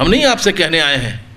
हम नहीं आपसे कहने आए हैं।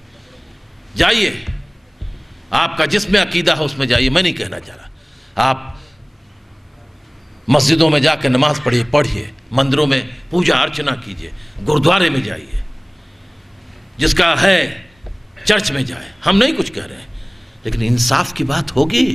जाइए। आपका जिसमें अकीदा है उसमें जाइए। मैं नहीं कहना चाह रहा। आप मस्जिदों में जाकर नमाज़ पढ़िए पढ़िए, मंदिरों में पूजा अर्चना कीजिए, गुरुद्वारे में जाइए, जिसका है, चर्च में जाए। हम नहीं कुछ कह रहे हैं। लेकिन इंसाफ की बात होगी।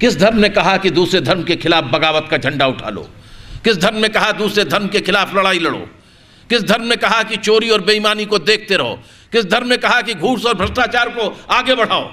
किस धर्म ने कहा कि दूसरे धर्म के खिलाफ बगावत का झंडा उठा लो? किस धर्म ने कहा दूसरे धर्म के खिलाफ लड़ाई लड़ो? किस धर्म ने कहा कि चोरी और बेईमानी को देखते रहो? किस धर्म ने कहा कि घूस और भ्रष्टाचार को आगे बढ़ाओ?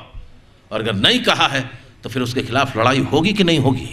और अगर नहीं कहा है तो फिर उसके खिलाफ लड़ाई होगी कि नहीं होगी?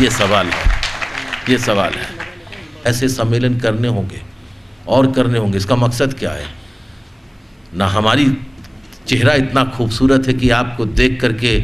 ये सवाल है। ये सवाल है। ऐसे सम्मेलन करने होंगे और करने होंगे। इसका मकसद क्या है? ना हमारी चेहरा इतना खूबसूरत है कि आपको देख करके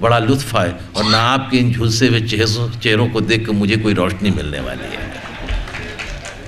बड़ा लुत्फ आए और ना आपके इन झुलसे हुए चेहरों को देख कर मुझे कोई रोशनी मिलने वाली है,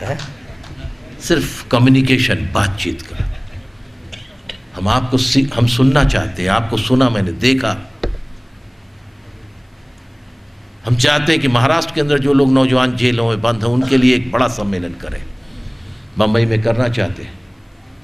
है? सिर्फ़ कम्युनिकेशन बातचीत का। हम आपको हम सुनना चाहते हैं, आपको सुना मैंने, देखा। हम चाहते हैं कि महाराष्ट्र के अंदर जो लोग नौजवान जेलों में बंद हैं, उनके लिए एक बड़ा सम्मेलन करें। बम्बई में करना चाहते हैं।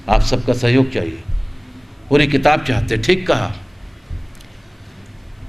आप सबका सहयोग चाहिए। पूरी किताब चाहते ठीक कहा।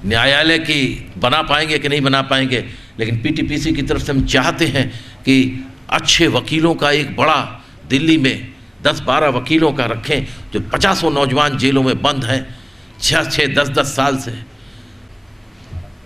न्यायालय की बना पाएँगे कि नहीं बना पाएँगे, लेकिन पीटीपीसी की तरफ़ से हम चाहते हैं कि अच्छे वकीलों का एक बड़ा दिल्ली में दस बारह वकीलों का रखें, जो पचासों नौजवान जेलों में बंद हैं छः छः दस दस साल से।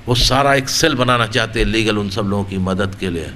वो सारा एक सेल बनाना चाहते हैं, लीगल उन सब लोगों की मदद के लिए।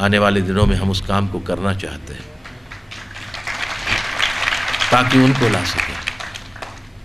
आने वाले दिनों में हम उस काम को करना चाहते हैं। ताकि उनको ला सकें।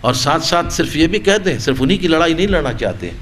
और साथ साथ सिर्फ़ ये भी कह दें, सिर्फ़ उन्हीं की लड़ाई नहीं लड़ना चाहते।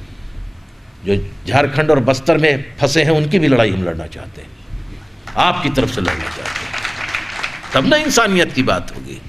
जो झारखंड और बस्तर में फंसे हैं, उनकी भी लड़ाई हम लड़ना चाहते हैं। आपकी तरफ़ से लड़ना चाहते हैं। तब ना इंसानियत की बात होगी।